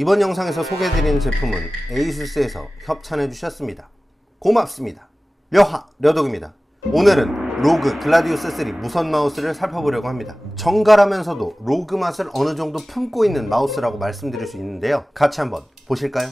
이번 영상에서 소개해드리는 제품은 에이수스에서 협찬해 주셨습니다. 고맙습니다. 여하 여독입니다. 오늘은 로그 글라디우스 3 무선 마우스를 살펴보려고 합니다. 정갈하면서도 로그 맛을 어느 정도 품고 있는 마우스라고 말씀드릴 수 있는데요. 같이 한번 보실까요?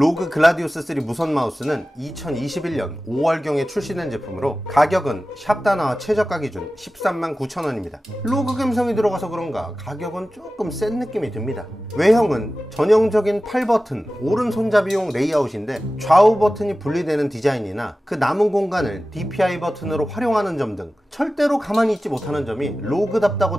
로그 글라디우스 3 무선 마우스는 2021년 5월경에 출시된 제품으로 가격은 샵다나와 최저가 기준 13만 9천원입니다. 로그 감성이 들어가서 그런가 가격은 조금 센 느낌이 듭니다. 외형은 전형적인 8버튼 오른손잡이용 레이아웃인데 좌우 버튼이 분리되는 디자인이나 그 남은 공간을 DPI 버튼으로 활용하는 점 등 절대로 가만히 있지 못하는 점이 로그답다고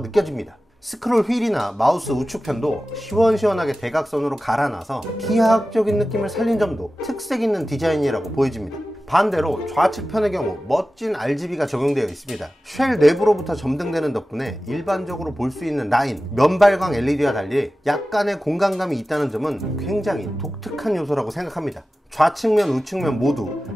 느껴집니다. 스크롤 휠이나 마우스 우측편도 시원시원하게 대각선으로 갈아놔서 기하학적인 느낌을 살린 점도 특색 있는 디자인이라고 보여집니다. 반대로 좌측편의 경우 멋진 RGB가 적용되어 있습니다. shell 내부로부터 점등되는 덕분에 일반적으로 볼 수 있는 라인, 면발광 LED와 달리 약간의 공간감이 있다는 점은 굉장히 독특한 요소라고 생각합니다. 좌측면, 우측면 모두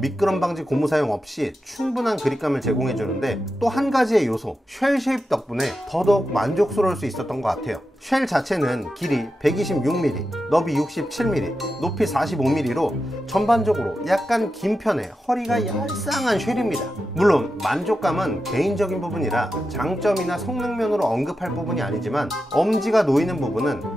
미끄럼 방지 고무 사용 없이 충분한 그립감을 제공해 주는데 또 한 가지의 요소, shell shape 덕분에 더더욱 만족스러울 수 있었던 것 같아요. shell 자체는 길이 126mm, 너비 67mm, 높이 45mm로 전반적으로 약간 긴 편에 허리가 얄쌍한 shell입니다. 물론 만족감은 개인적인 부분이라 장점이나 성능면으로 언급할 부분이 아니지만 엄지가 놓이는 부분은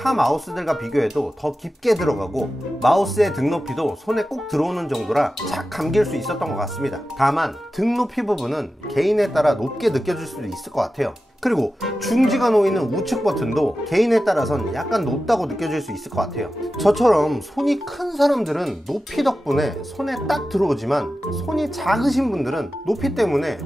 타 마우스들과 비교해도 더 깊게 들어가고 마우스의 등 높이도 손에 꼭 들어오는 정도라 착 감길 수 있었던 것 같습니다. 다만 등 높이 부분은 개인에 따라 높게 느껴질 수도 있을 것 같아요. 그리고 중지가 놓이는 우측 버튼도 개인에 따라선 약간 높다고 느껴질 수 있을 것 같아요. 저처럼 손이 큰 사람들은 높이 덕분에 손에 딱 들어오지만 손이 작으신 분들은 높이 때문에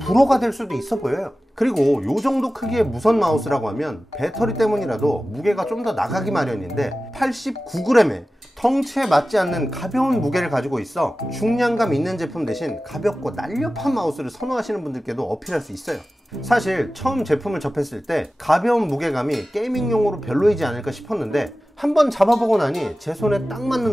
불어가 될 수도 있어 보여요. 그리고 요 정도 크기의 무선 마우스라고 하면 배터리 때문이라도 무게가 좀 더 나가기 마련인데 89g에 덩치에 맞지 않는 가벼운 무게를 가지고 있어 중량감 있는 제품 대신 가볍고 날렵한 마우스를 선호하시는 분들께도 어필할 수 있어요 사실 처음 제품을 접했을 때 가벼운 무게감이 게이밍용으로 별로이지 않을까 싶었는데 한번 잡아보고 나니 제 손에 딱 맞는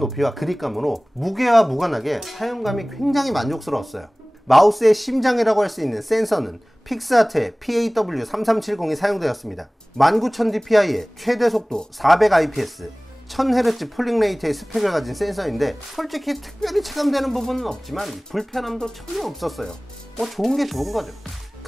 높이와 그립감으로 무게와 무관하게 사용감이 굉장히 만족스러웠어요. 마우스의 심장이라고 할 수 있는 센서는 픽스아트의 PAW3370이 사용되었습니다. 19000dpi의 최대 속도 400IPS 1000Hz polling rate의 스펙을 가진 센서인데 솔직히 특별히 체감되는 부분은 없지만 불편함도 전혀 없었어요. 뭐 좋은 게 좋은 거죠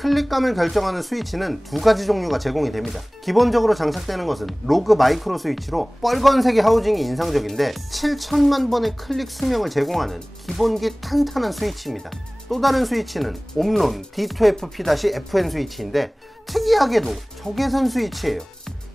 클릭감을 결정하는 스위치는 두 가지 종류가 제공이 됩니다. 기본적으로 장착되는 것은 로그 마이크로 스위치로 빨간색의 하우징이 인상적인데 7천만 번의 클릭 수명을 제공하는 기본기 탄탄한 스위치입니다. 또 다른 스위치는 옴론 D2FP-FN 스위치인데 특이하게도 적외선 스위치예요.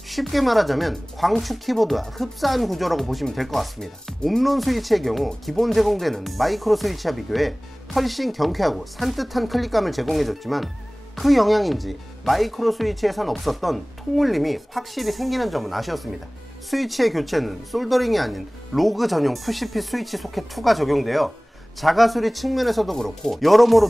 쉽게 말하자면 광축 키보드와 흡사한 구조라고 보시면 될 것 같습니다. 옴론 스위치의 경우 기본 제공되는 마이크로 스위치와 비교해 훨씬 경쾌하고 산뜻한 클릭감을 제공해줬지만 그 영향인지 마이크로 스위치에선 없었던 통울림이 확실히 생기는 점은 아쉬웠습니다. 스위치의 교체는 soldering이 아닌 로그 전용 push-fit switch socket 2가 적용되어 자가수리 측면에서도 그렇고 여러모로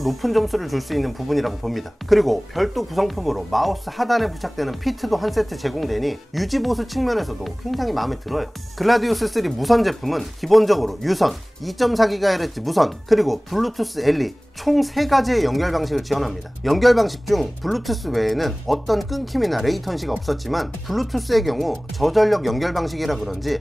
높은 점수를 줄 수 있는 부분이라고 봅니다. 그리고 별도 구성품으로 마우스 하단에 부착되는 feet도 한 세트 제공되니 유지보수 측면에서도 굉장히 마음에 들어요. 글라디우스 3 무선 제품은 기본적으로 유선, 2.4GHz 무선, 그리고 블루투스 LE 총 3가지의 연결 방식을 지원합니다. 연결 방식 중 블루투스 외에는 어떤 끊김이나 latency가 없었지만 블루투스의 경우 저전력 연결 방식이라 그런지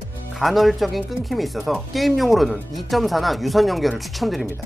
간헐적인 끊김이 있어서 게임용으로는 2.4나 유선 연결을 추천드립니다.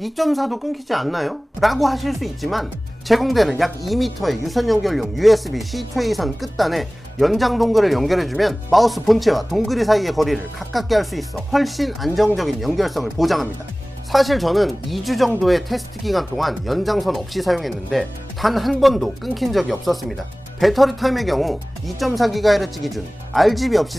2.4도 끊기지 않나요? 라고 하실 수 있지만 제공되는 약 2m의 유선 연결용 USB-C to A 선 끝단에 연장 dongle을 연결해주면 마우스 본체와 dongle이 사이의 거리를 가깝게 할 수 있어 훨씬 안정적인 연결성을 보장합니다. 사실 저는 2주 정도의 테스트 기간 동안 연장선 없이 사용했는데 단 한 번도 끊긴 적이 없었습니다. 배터리 타임의 경우 2.4GHz 기준 RGB 없이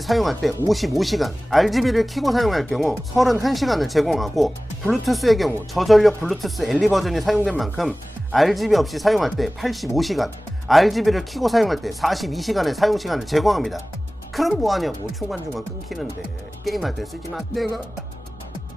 사용할 때 55시간 RGB를 키고 사용할 경우 31시간을 제공하고 블루투스의 경우 저전력 블루투스 LE 버전이 사용된 만큼 RGB 없이 사용할 때 85시간 RGB를 키고 사용할 때 42시간의 사용시간을 제공합니다. 그럼 뭐하냐고 중간중간 끊기는데. 게임할 때 쓰지만. 내가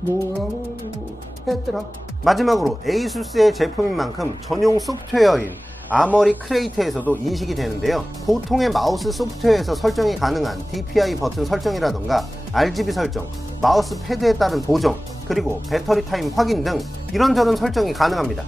뭐라고 했더라? 마지막으로 ASUS의 제품인 만큼 전용 소프트웨어인 Armoury Crate에서도 인식이 되는데요. 보통의 마우스 소프트웨어에서 설정이 가능한 DPI 버튼 설정이라던가 RGB 설정, 마우스 패드에 따른 보정, 그리고 배터리 타임 확인 등 이런저런 설정이 가능합니다.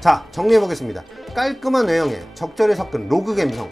자 정리해보겠습니다. 깔끔한 외형에 적절히 섞은 ROG 감성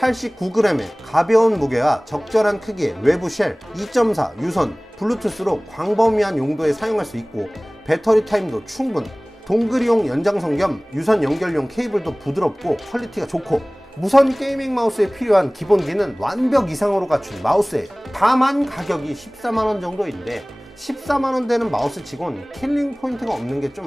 89g의 가벼운 무게와 적절한 크기의 외부 shell, 2.4 유선, 블루투스로 광범위한 용도에 사용할 수 있고 배터리 타임도 충분, dongle이용 연장선 겸 유선 연결용 케이블도 부드럽고 퀄리티가 좋고 무선 gaming 마우스에 필요한 기본기는 완벽 이상으로 갖춘 마우스예요. 다만 가격이 14만원 정도인데 14만원 되는 마우스 치곤 killing point가 없는 게 좀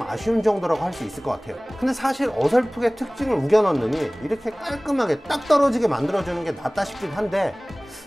아쉬운 정도라고 할 수 있을 것 같아요. 근데 사실 어설프게 특징을 우겨넣느니 이렇게 깔끔하게 딱 떨어지게 만들어주는 게 낫다 싶긴 한데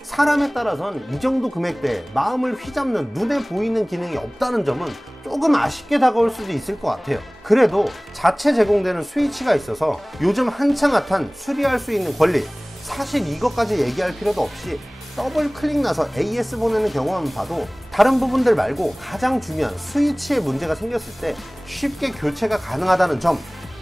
사람에 따라선 이 정도 금액대에 마음을 휘잡는 눈에 보이는 기능이 없다는 점은 조금 아쉽게 다가올 수도 있을 것 같아요. 그래도 자체 제공되는 스위치가 있어서 요즘 한창 핫한 수리할 수 있는 권리 사실 이것까지 얘기할 필요도 없이 더블 클릭 나서 AS 보내는 경우만 봐도 다른 부분들 말고 가장 중요한 스위치에 문제가 생겼을 때 쉽게 교체가 가능하다는 점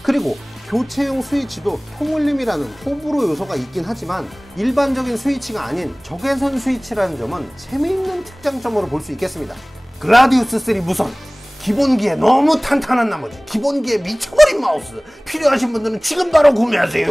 그리고 교체용 스위치도 통울림이라는 호불호 요소가 있긴 하지만 일반적인 스위치가 아닌 적외선 스위치라는 점은 재미있는 특장점으로 볼 수 있겠습니다. 글라디우스 3 무선 기본기에 너무 탄탄한 나머지 기본기에 미쳐버린 마우스 필요하신 분들은 지금 바로 구매하세요.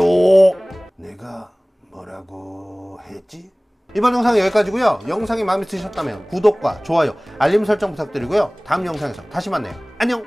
내가 뭐라고 했지? 이번 영상 여기까지고요. 영상이 마음에 드셨다면 구독과 좋아요, 알림 설정 부탁드리고요. 다음 영상에서 다시 만나요. 안녕.